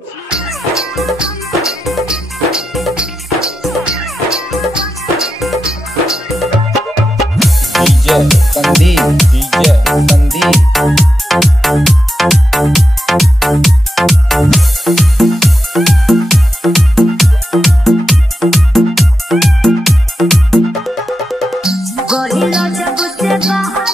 Thank you.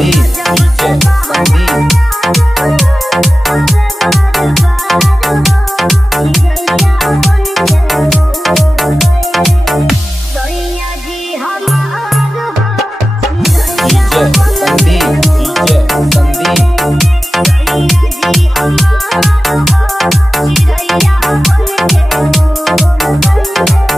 Sandeep,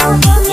啊。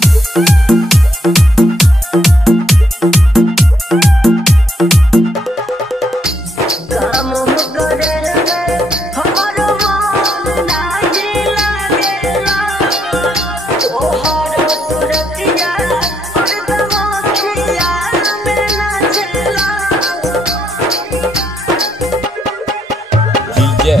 Yeah.